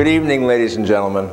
Good evening, ladies and gentlemen.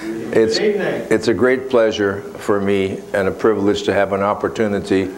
It's, it's a great pleasure for me and a privilege to have an opportunity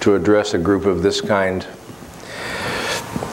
to address a group of this kind.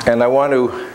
And I want to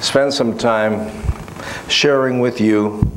spend some time sharing with you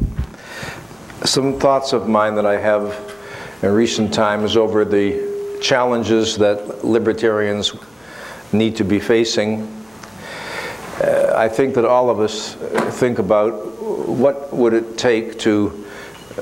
some thoughts of mine that I have in recent times over the challenges that libertarians need to be facing. Uh, I think that all of us think about what would it take to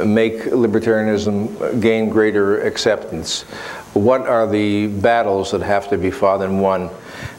make libertarianism gain greater acceptance? What are the battles that have to be fought and won?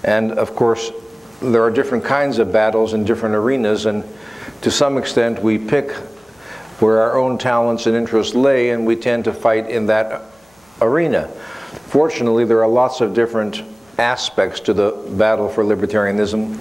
And of course, there are different kinds of battles in different arenas, and to some extent we pick where our own talents and interests lay, and we tend to fight in that arena. Fortunately, there are lots of different aspects to the battle for libertarianism,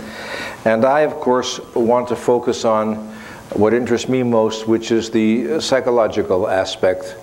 and I, of course, want to focus on what interests me most, which is the psychological aspect.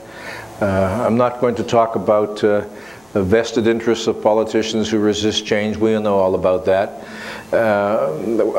Uh, I'm not going to talk about uh, the vested interests of politicians who resist change. We know all about that. Uh,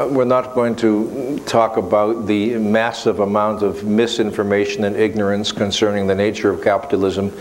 we're not going to talk about the massive amount of misinformation and ignorance concerning the nature of capitalism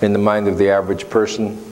in the mind of the average person.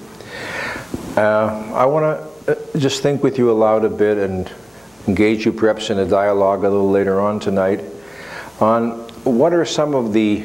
Uh, I want to uh, just think with you aloud a bit and engage you perhaps in a dialogue a little later on tonight on what are some of the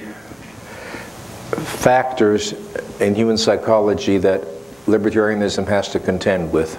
factors in human psychology that libertarianism has to contend with.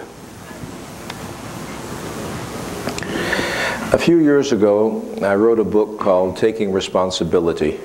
A few years ago, I wrote a book called Taking Responsibility.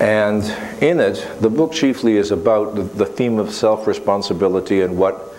And in it, the book chiefly is about the theme of self-responsibility and what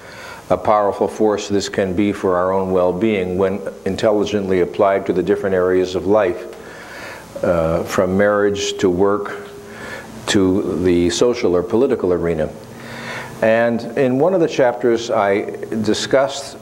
a powerful force this can be for our own well-being when intelligently applied to the different areas of life, uh, from marriage to work to the social or political arena. And in one of the chapters, I discussed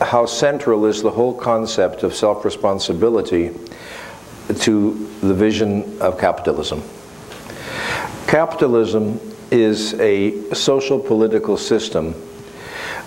how central is the whole concept of self-responsibility to the vision of capitalism. Capitalism is a social political system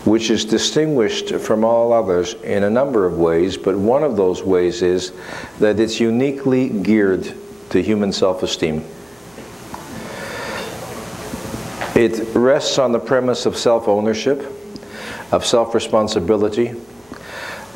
which is distinguished from all others in a number of ways, but one of those ways is that it's uniquely geared to human self-esteem. It rests on the premise of self-ownership, of self-responsibility,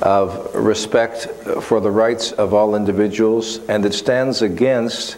of respect for the rights of all individuals, and it stands against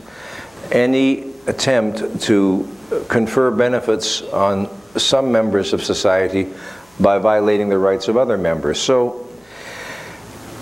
any attempt to confer benefits on some members of society by violating the rights of other members. So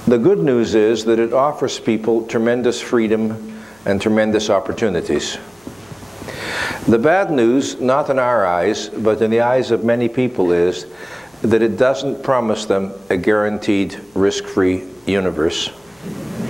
the good news is that it offers people tremendous freedom and tremendous opportunities. The bad news, not in our eyes, but in the eyes of many people, is that it doesn't promise them a guaranteed risk-free universe.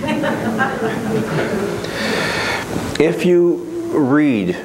if you read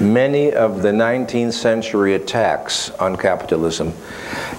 many of the 19th century attacks on capitalism,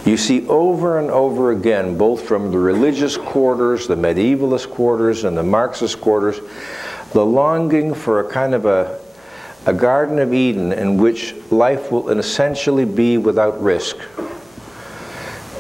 you see over and over again, both from the religious quarters, the medievalist quarters, and the Marxist quarters, the longing for a kind of a, a Garden of Eden in which life will essentially be without risk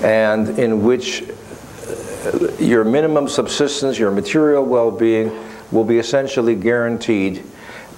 and in which uh, your minimum subsistence, your material well-being will be essentially guaranteed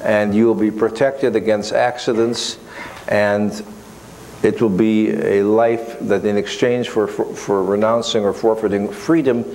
and you will be protected against accidents and it will be a life that in exchange for, for, for, renouncing or forfeiting freedom,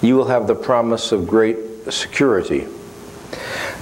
you will have the promise of great security.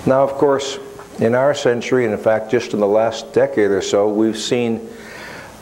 Now, of course, in our century, and in fact just in the last decade or so, we've seen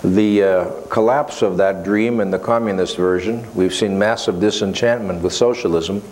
the uh, collapse of that dream in the communist version. We've seen massive disenchantment with socialism.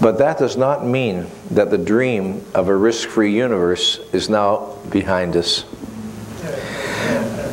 But that does not mean that the dream of a risk-free universe is now behind us.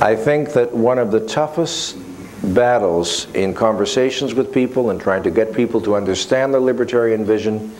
I think that one of the toughest battles in conversations with people and trying to get people to understand the libertarian vision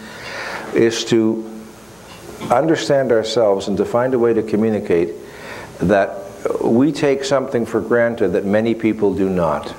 is to understand ourselves and to find a way to communicate that we take something for granted that many people do not.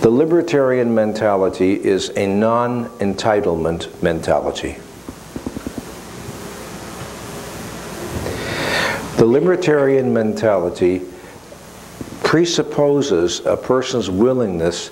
The libertarian mentality is a non-entitlement mentality. The libertarian mentality presupposes a person's willingness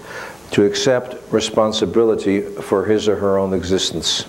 to accept responsibility for his or her own existence.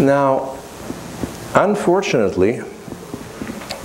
Now, unfortunately,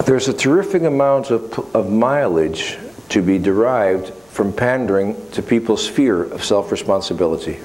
there's a terrific amount of, of mileage to be derived from pandering to people's fear of self-responsibility.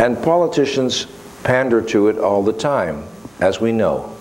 And politicians pander to it all the time, as we know.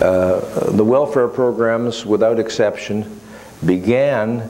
Uh, the welfare programs, without exception, began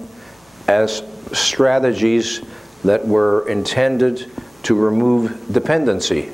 as strategies that were intended to remove dependency.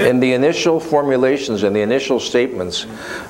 in the initial formulations and the initial statements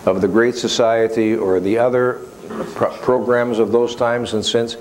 of the Great Society or the other pro programs of those times and since,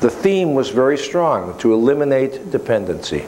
the theme was very strong, to eliminate dependency.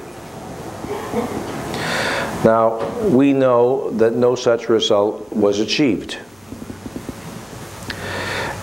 Now, we know that no such result was achieved.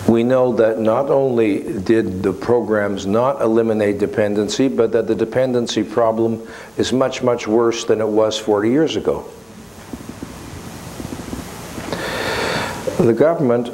We know that not only did the programs not eliminate dependency, but that the dependency problem is much, much worse than it was 40 years ago. The government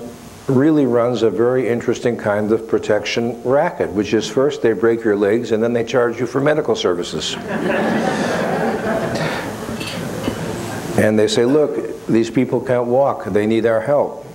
really runs a very interesting kind of protection racket, which is first they break your legs and then they charge you for medical services. and they say, look, these people can't walk, they need our help.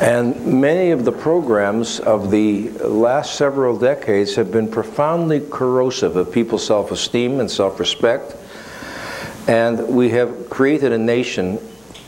And many of the programs of the last several decades have been profoundly corrosive of people's self-esteem and self-respect. And we have created a nation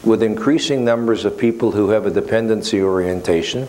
with increasing numbers of people who have a dependency orientation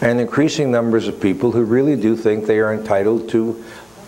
and increasing numbers of people who really do think they are entitled to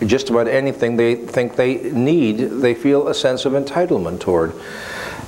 just about anything they think they need, they feel a sense of entitlement toward.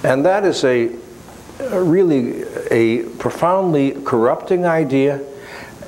And that is a, really a profoundly corrupting idea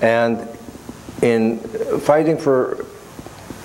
and in fighting for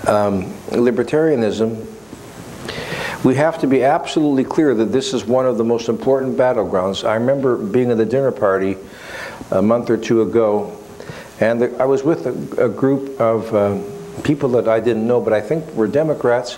um, libertarianism, we have to be absolutely clear that this is one of the most important battlegrounds. I remember being at the dinner party a month or two ago, and the, I was with a, a group of uh, people that I didn't know, but I think were Democrats,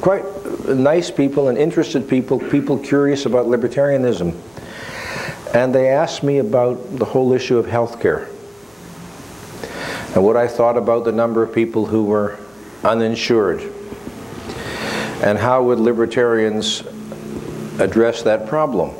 quite nice people and interested people, people curious about libertarianism. And they asked me about the whole issue of health care and what I thought about the number of people who were uninsured and how would libertarians address that problem?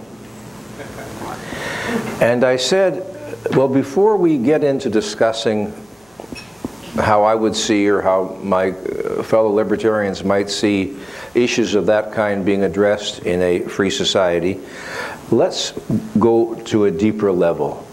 And I said, well, before we get into discussing how I would see or how my uh, fellow libertarians might see issues of that kind being addressed in a free society, let's go to a deeper level.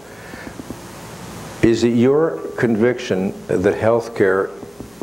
Is it your conviction that health care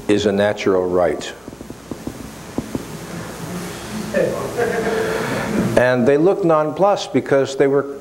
is a natural right? And they looked nonplussed because they were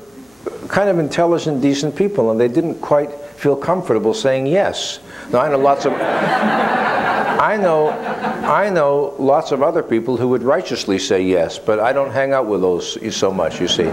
kind of intelligent, decent people, and they didn't quite feel comfortable saying yes. Now I know lots of, I know, I know lots of other people who would righteously say yes, but I don't hang out with those so much, you see.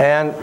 And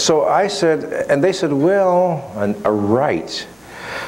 so I said, and they said, well, an, a right.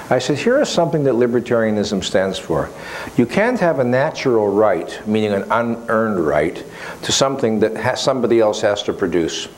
I said, here is something that libertarianism stands for. You can't have a natural right, meaning an unearned right, to something that somebody else has to produce.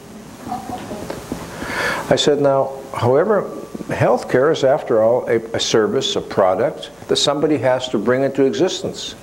I said, now, however, healthcare is, after all, a, a service, a product that somebody has to bring into existence.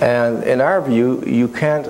And in our view, you can't,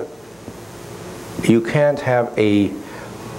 you can't have a,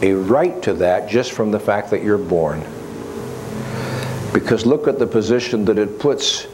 a right to that just from the fact that you're born. Because look at the position that it puts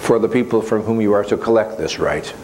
for the people from whom you are to collect this right.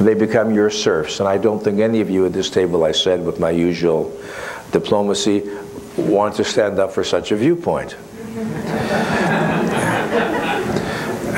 They become your serfs, and I don't think any of you at this table, I said with my usual diplomacy, want to stand up for such a viewpoint.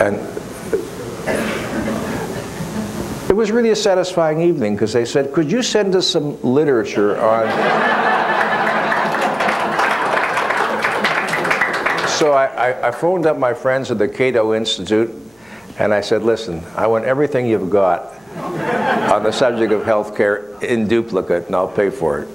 and it was really a satisfying evening because they said, could you send us some literature on so I, I, phoned up my friends at the Cato Institute and I said, listen, I want everything you've got on the subject of healthcare in duplicate and I'll pay for it.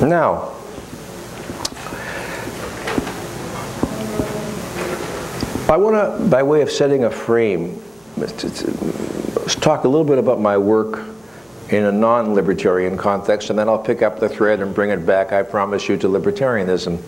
Now, I want to, by way of setting a frame talk a little bit about my work in a non-libertarian context, and then I'll pick up the thread and bring it back, I promise you, to libertarianism.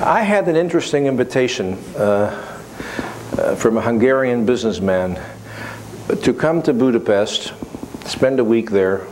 I had an interesting invitation uh, uh, from a Hungarian businessman to come to Budapest, spend a week there,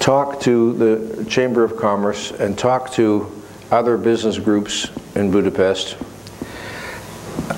talk to the Chamber of Commerce, and talk to other business groups in Budapest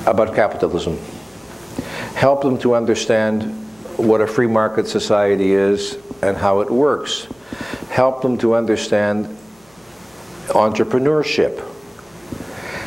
about capitalism. Help them to understand what a free market society is and how it works. Help them to understand entrepreneurship.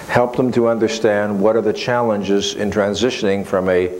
Help them to understand what are the challenges in transitioning from a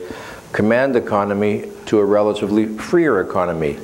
command economy to a relatively freer economy.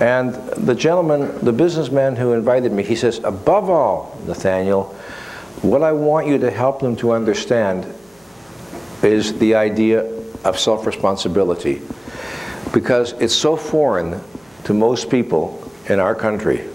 And the gentleman, the businessman who invited me, he says, above all, Nathaniel, what I want you to help them to understand is the idea of self-responsibility. Because it's so foreign to most people in our country.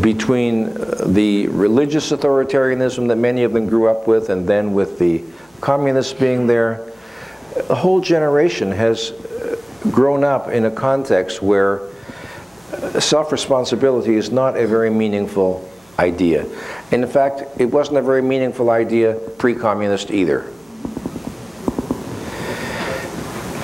Between the religious authoritarianism that many of them grew up with and then with the communists being there, a whole generation has grown up in a context where self-responsibility is not a very meaningful idea. In fact, it wasn't a very meaningful idea pre-communist either.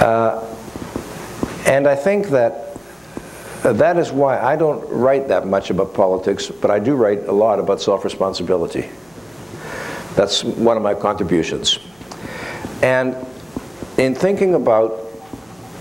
Uh, and I think that uh, that is why I don't write that much about politics, but I do write a lot about self-responsibility. That's one of my contributions. And in thinking about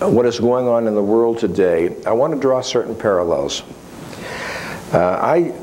what is going on in the world today, I want to draw certain parallels. Uh, I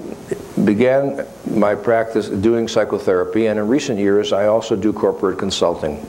began my practice doing psychotherapy, and in recent years I also do corporate consulting.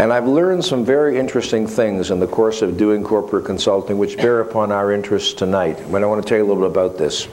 And I've learned some very interesting things in the course of doing corporate consulting which bear upon our interests tonight. And I want to tell you a little bit about this.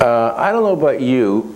Uh, I don't know about you,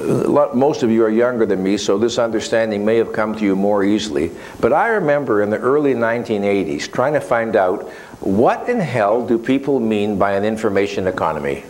lot, most of you are younger than me, so this understanding may have come to you more easily. But I remember in the early 1980s trying to find out what in hell do people mean by an information economy?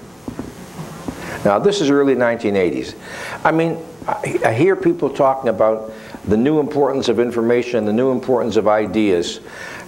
Now, this is early 1980s. I mean, I hear people talking about the new importance of information, the new importance of ideas.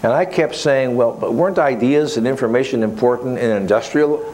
And I kept saying, well, but weren't ideas and information important in industrial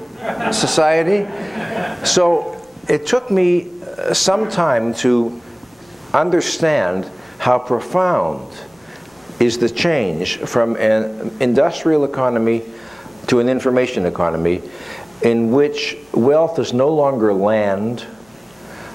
society? So it took me uh, some time to understand how profound is the change from an industrial economy to an information economy in which wealth is no longer land,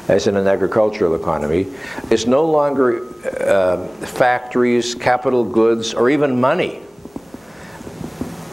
as in an agricultural economy, it's no longer uh, factories, capital goods, or even money,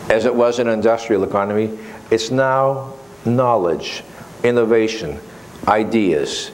as it was in an industrial economy. It's now knowledge, innovation, ideas.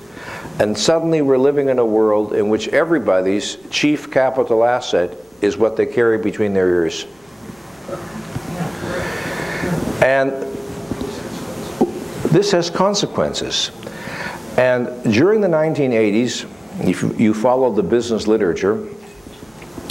And suddenly we're living in a world in which everybody's chief capital asset is what they carry between their ears. And this has consequences. And during the 1980s, if you follow the business literature,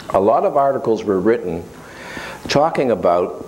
a lot of articles were written talking about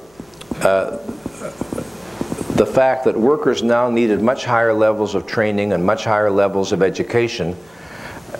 uh, the fact that workers now needed much higher levels of training and much higher levels of education,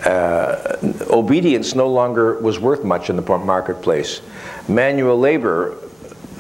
uh, obedience no longer was worth much in the marketplace. Manual labor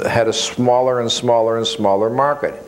had a smaller and smaller and smaller market.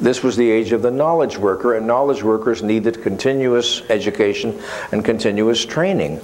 This was the age of the knowledge worker, and knowledge workers needed continuous education and continuous training.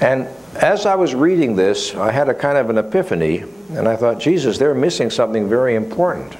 And as I was reading this, I had a kind of an epiphany, and I thought, Jesus, they're missing something very important.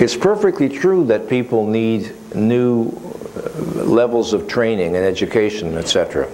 It's perfectly true that people need new uh, levels of training and education, etc.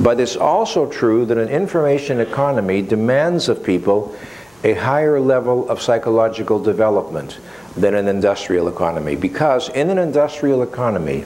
But it's also true that an information economy demands of people a higher level of psychological development than an industrial economy. Because in an industrial economy,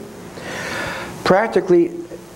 practically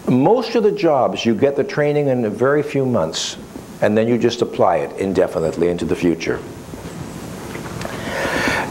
most of the jobs you get the training in a very few months and then you just apply it indefinitely into the future.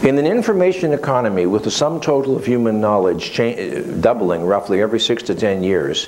In an information economy with the sum total of human knowledge uh, doubling roughly every six to ten years,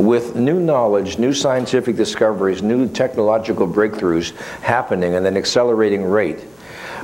with new knowledge, new scientific discoveries, new technological breakthroughs happening at an accelerating rate,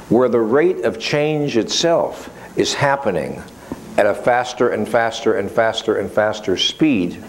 where the rate of change itself is happening at a faster and faster and faster and faster speed,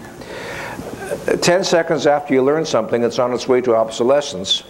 10 seconds after you learn something, it's on its way to obsolescence.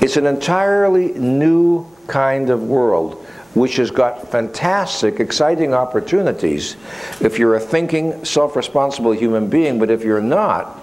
It's an entirely new kind of world which has got fantastic, exciting opportunities if you're a thinking, self-responsible human being, but if you're not,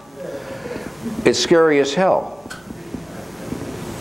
it's scary as hell.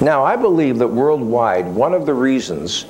Now, I believe that worldwide, one of the reasons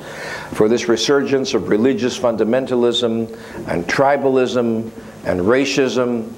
for this resurgence of religious fundamentalism and tribalism and racism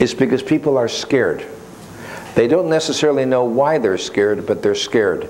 is because people are scared. They don't necessarily know why they're scared, but they're scared.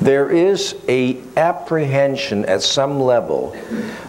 There is a apprehension at some level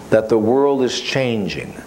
that the world is changing,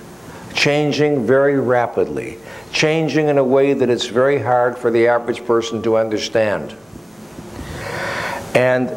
changing very rapidly, changing in a way that it's very hard for the average person to understand. And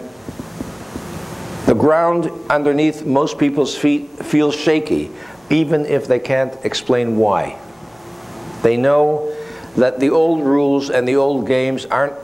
the ground underneath most people's feet feels shaky, even if they can't explain why. They know that the old rules and the old games aren't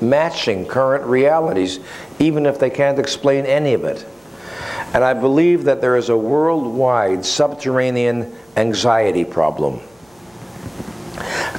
matching current realities, even if they can't explain any of it. And I believe that there is a worldwide subterranean anxiety problem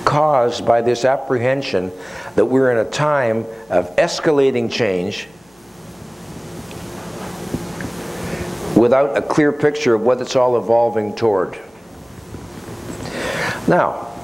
caused by this apprehension that we're in a time of escalating change without a clear picture of what it's all evolving toward. Now,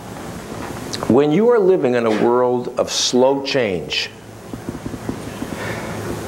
when you are living in a world of slow change,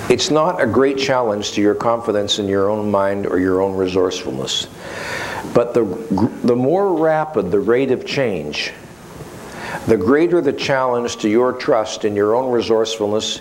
it's not a great challenge to your confidence in your own mind or your own resourcefulness. But the, the more rapid the rate of change, the greater the challenge to your trust in your own resourcefulness,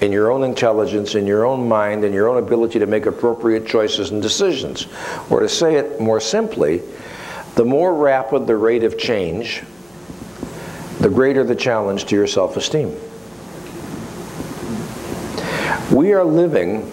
in your own intelligence, in your own mind, in your own ability to make appropriate choices and decisions. Or to say it more simply, the more rapid the rate of change, the greater the challenge to your self-esteem. We are living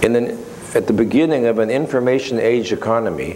in an, at the beginning of an information age economy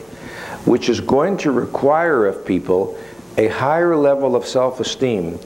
which is going to require of people a higher level of self-esteem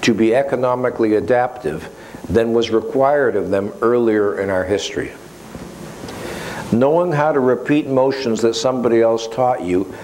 to be economically adaptive than was required of them earlier in our history. Knowing how to repeat motions that somebody else taught you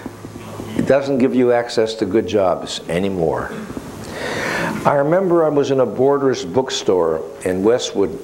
doesn't give you access to good jobs anymore. I remember I was in a Borders bookstore in Westwood,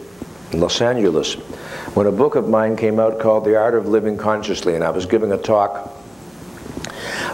Los Angeles, when a book of mine came out called The Art of Living Consciously, and I was giving a talk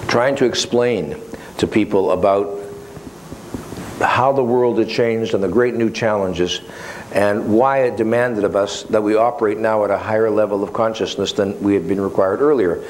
trying to explain to people about how the world had changed and the great new challenges and why it demanded of us that we operate now at a higher level of consciousness than we had been required earlier.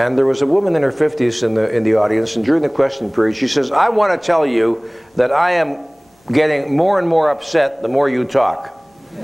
And there was a woman in her 50s in the, in the audience, and during the question period, she says, I want to tell you that I am getting more and more upset the more you talk.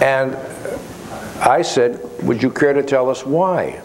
and I said, would you care to tell us why?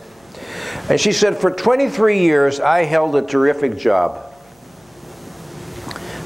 And she said, for 23 years, I held a terrific job.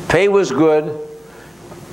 Pay was good,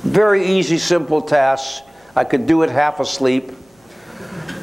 very easy, simple tasks. I could do it half asleep.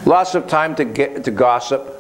Lots of time to get to gossip.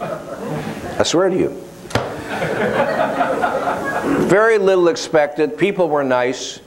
I swear to you. Very little expected. People were nice.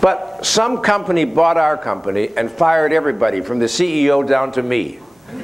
But some company bought our company and fired everybody from the CEO down to me.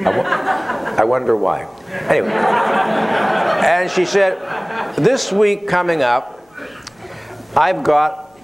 I, I wonder why. Anyway. And she said, this week coming up, I've got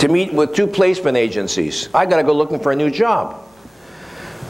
to meet with two placement agencies. I got to go looking for a new job.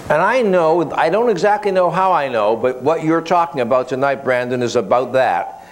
And I know, I don't exactly know how I know, but what you're talking about tonight, Branden, is about that.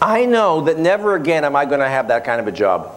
I know that never again am I going to have that kind of a job.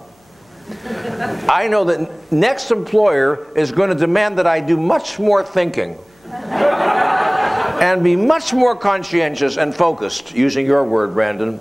I know that next employer is going to demand that I do much more thinking and be much more conscientious and focused, using your word, Branden,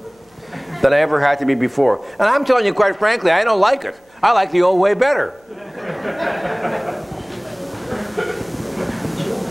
than I ever had to be before. And I'm telling you, quite frankly, I don't like it. I like the old way better.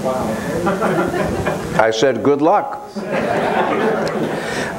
I said, good luck.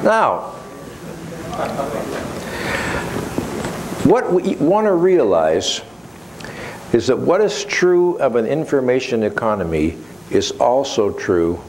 now, what we want to realize is that what is true of an information economy is also true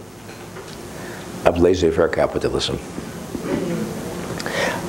of laissez-faire capitalism,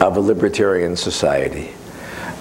of a libertarian society.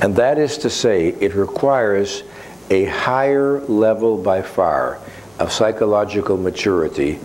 And that is to say, it requires a higher level by far of psychological maturity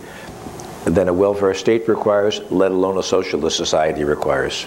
than a welfare state requires, let alone a socialist society requires.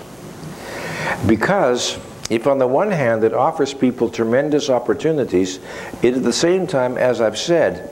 Because if on the one hand it offers people tremendous opportunities, it at the same time, as I've said,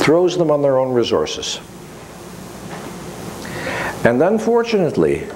throws them on their own resources. And unfortunately,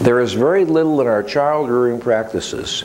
there is very little in our child rearing practices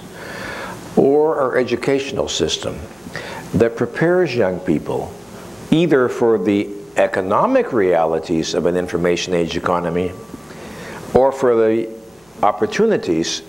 or our educational system that prepares young people either for the economic realities of an information age economy or for the opportunities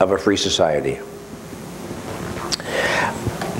of a free society.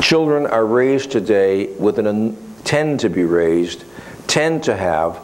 Children are raised today with an tend to be raised, tend to have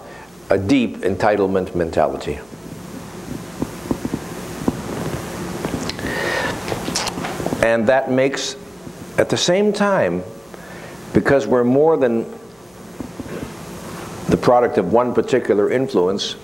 a deep entitlement mentality. And that makes, at the same time, because we're more than the product of one particular influence,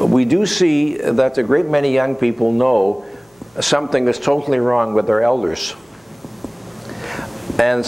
we do see that a great many young people know something is totally wrong with their elders. And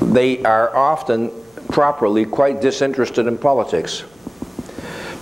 they are often properly quite disinterested in politics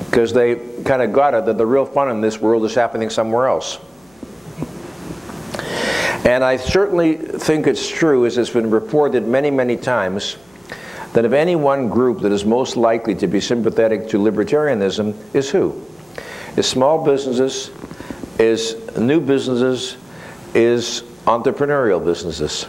because they kind of got it that the real fun in this world is happening somewhere else. And I certainly think it's true, as it's been reported many, many times, that if any one group that is most likely to be sympathetic to libertarianism is who? Is small businesses, is new businesses, is entrepreneurial businesses.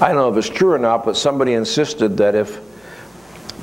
I don't know if it's true or not, but somebody insisted that if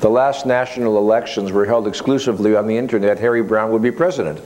the last national elections were held exclusively on the internet, Harry Browne would be president.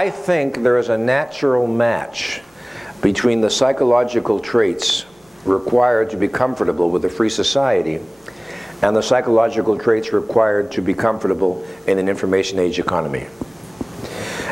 I think there is a natural match between the psychological traits required to be comfortable with a free society and the psychological traits required to be comfortable in an information age economy.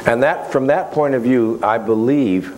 And that, from that point of view, I believe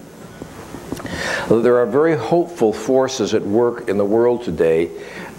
that there are very hopeful forces at work in the world today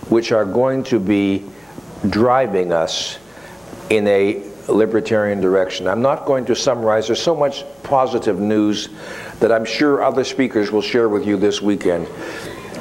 which are going to be driving us in a libertarian direction. I'm not going to summarize. There's so much positive news that I'm sure other speakers will share with you this weekend.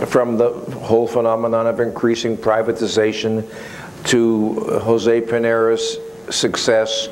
From the whole phenomenon of increasing privatization to Jose Piñera's success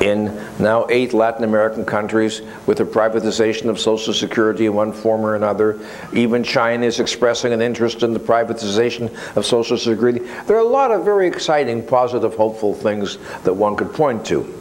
in now eight Latin American countries with the privatization of Social Security in one form or another. Even China is expressing an interest in the privatization of Social Security. There are a lot of very exciting, positive, hopeful things that one could point to.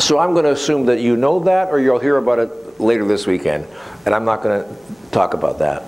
So I'm going to assume that you know that or you'll hear about it later this weekend. And I'm not going to talk about that.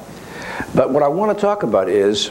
But what I want to talk about is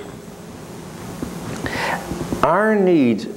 our need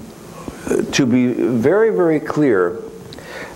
to be very, very clear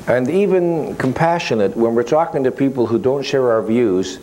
and even compassionate when we're talking to people who don't share our views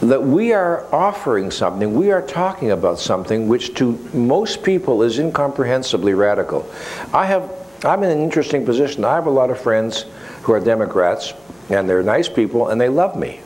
that we are offering something, we are talking about something which to most people is incomprehensibly radical. I have, I'm in an interesting position. I have a lot of friends who are Democrats, and they're nice people, and they love me.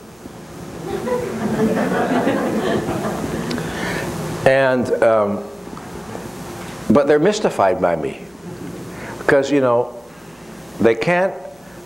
and, um, but they're mystified by me because, you know, they can't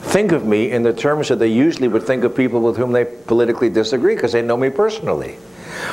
think of me in the terms that they usually would think of people with whom they politically disagree because they know me personally.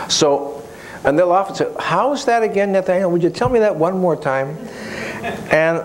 So, and they'll often say, how is that again, Nathaniel? Would you tell me that one more time? And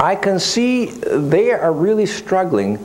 I can see they are really struggling.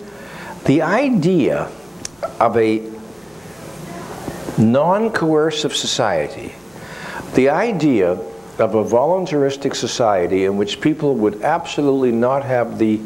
The idea of a non-coercive society, the idea of a voluntaristic society in which people would absolutely not have the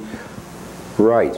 right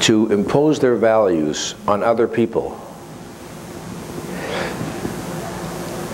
to impose their values on other people.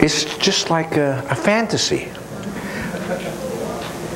It's just like a, a fantasy.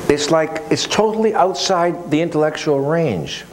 It's like it's totally outside the intellectual range.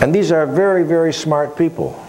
And these are very, very smart people.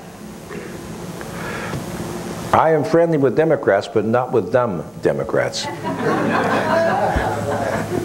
I am friendly with Democrats, but not with dumb Democrats.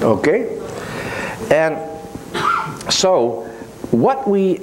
okay? And so, what we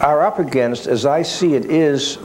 are up against, as I see it, is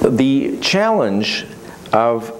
the challenge of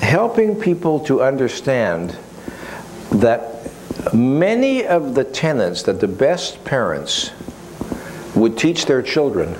helping people to understand that Many of the tenets that the best parents would teach their children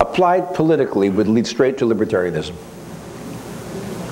applied politically would lead straight to libertarianism.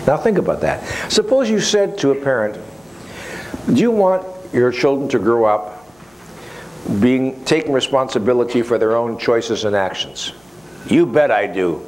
Now think about that. Suppose you said to a parent, do you want your children to grow up being taking responsibility for their own choices and actions? You bet I do.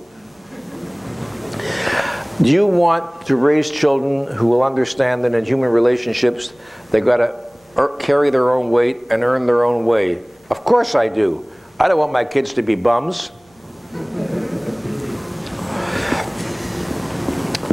Do you want to raise children who will understand that in human relationships they've got to carry their own weight and earn their own way? Of course I do. I don't want my kids to be bums.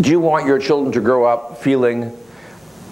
Do you want your children to grow up feeling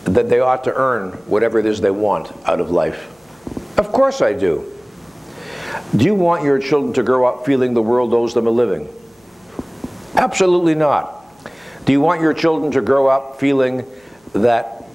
that they ought to earn whatever it is they want out of life? Of course I do. Do you want your children to grow up feeling the world owes them a living? Absolutely not. Do you want your children to grow up feeling that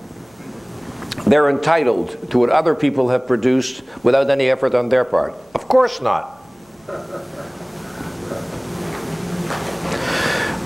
they're entitled to what other people have produced without any effort on their part? Of course not.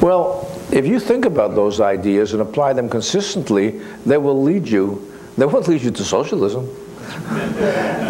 Well, if you think about those ideas and apply them consistently, they will lead you, they won't lead you to socialism.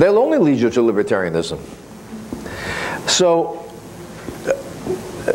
They'll only lead you to libertarianism. So,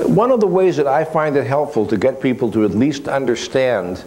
one of the ways that I find it helpful to get people to at least understand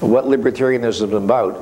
what libertarianism is about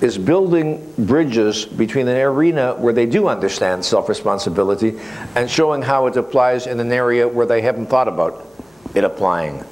is building bridges between an arena where they do understand self-responsibility and showing how it applies in an area where they haven't thought about it applying.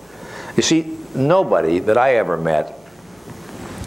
You see, nobody that I ever met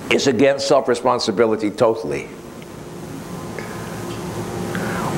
is against self-responsibility totally.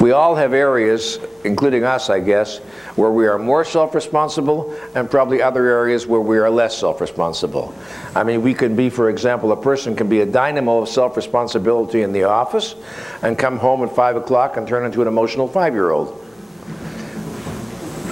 We all have areas, including us, I guess, where we are more self-responsible and probably other areas where we are less self-responsible. I mean, we can be, for example, a person can be a dynamo of self-responsibility in the office and come home at 5 o'clock and turn into an emotional five-year-old.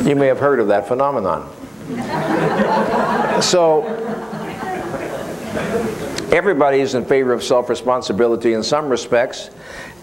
You may have heard of that phenomenon. So everybody is in favor of self-responsibility in some respects,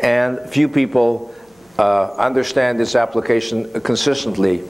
and few people uh, understand its application consistently.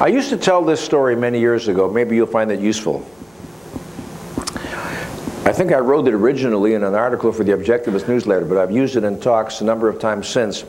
I used to tell this story many years ago. Maybe you'll find it useful. I think I wrote it originally in an article for the Objectivist newsletter, but I've used it in talks a number of times since.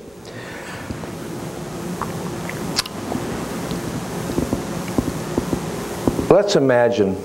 Let's imagine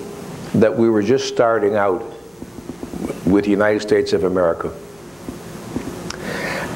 that we were just starting out with the United States of America.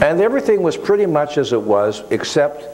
And everything was pretty much as it was, except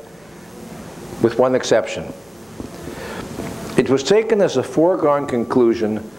with one exception. It was taken as a foregone conclusion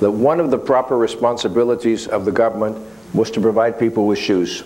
that one of the proper responsibilities of the government was to provide people with shoes.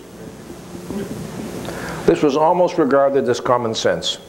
This was almost regarded as common sense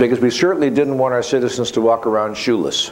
because we certainly didn't want our citizens to walk around shoeless.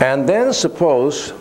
And then suppose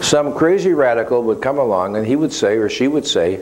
some crazy radical would come along and he would say, or she would say,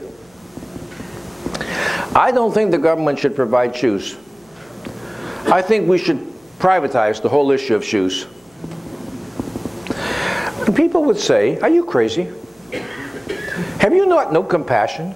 I don't think the government should provide shoes. I think we should privatize the whole issue of shoes. And people would say, are you crazy? Have you not no compassion?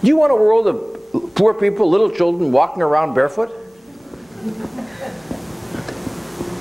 Do you want a world of poor people, little children walking around barefoot?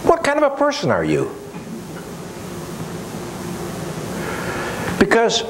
What kind of a person are you? Because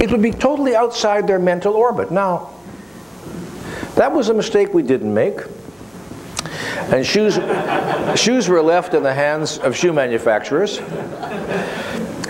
it would be totally outside their mental orbit. Now, that was a mistake we didn't make. And shoes, shoes were left in the hands of shoe manufacturers.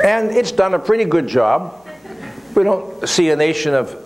And it's done a pretty good job. We don't see a nation of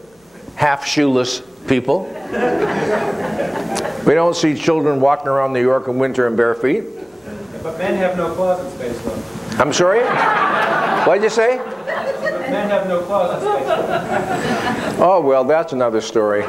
half shoeless people. we don't see children walking around New York in winter in bare feet. But men have no closet space though. I'm sorry? What did you say? But men have no closet space. Oh, well, that's another story.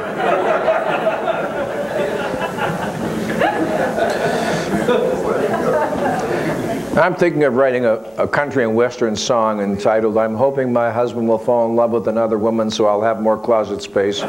I'm thinking of writing a, a, country and western song entitled, I'm hoping my husband will fall in love with another woman so I'll have more closet space.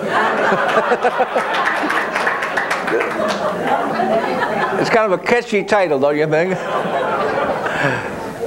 it's kind of a catchy title, don't you think?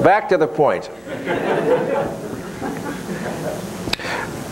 Back to the point.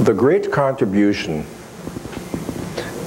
The great contribution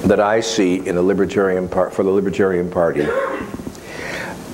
that I see in the Libertarian part, for the Libertarian Party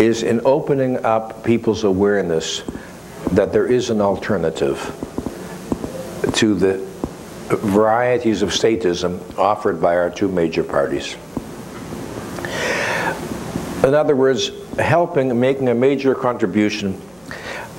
is in opening up people's awareness that there is an alternative to the varieties of statism offered by our two major parties. In other words, helping, making a major contribution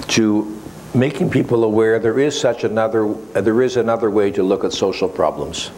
to making people aware there is such another, there is another way to look at social problems.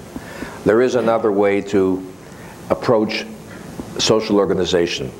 There is another way to approach social organization.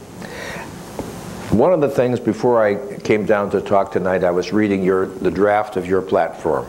One of the things before I came down to talk tonight, I was reading your, the draft of your platform.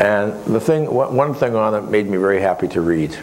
And the thing, one thing on it made me very happy to read.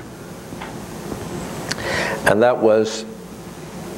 And that was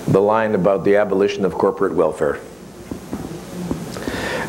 the line about the abolition of corporate welfare.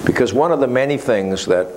Because one of the many things that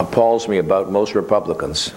appalls me about most Republicans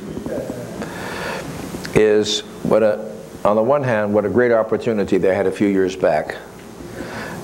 is what a, on the one hand, what a great opportunity they had a few years back,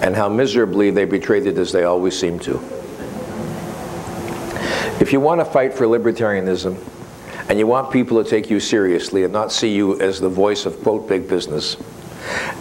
and how miserably they betrayed it as they always seem to. If you want to fight for libertarianism, and you want people to take you seriously and not see you as the voice of, quote, big business,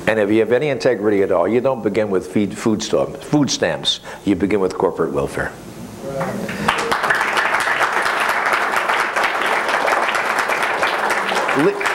and if you have any integrity at all, you don't begin with feed food, stamps, food stamps. You begin with corporate welfare.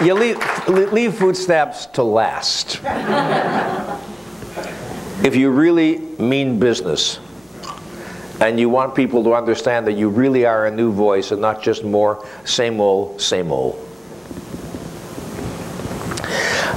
You leave, leave food stamps to last. If you really mean business, and you want people to understand that you really are a new voice and not just more same old, same old.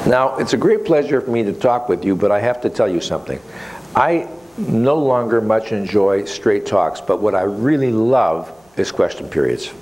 Now, it's a great pleasure for me to talk with you, but I have to tell you something. I no longer much enjoy straight talks, but what I really love is question periods.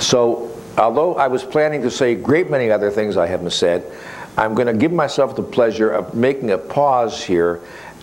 So, although I was planning to say a great many other things I haven't said, I'm going to give myself the pleasure of making a pause here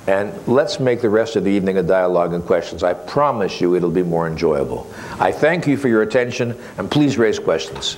and let's make the rest of the evening a dialogue and questions. I promise you it'll be more enjoyable. I thank you for your attention and please raise questions.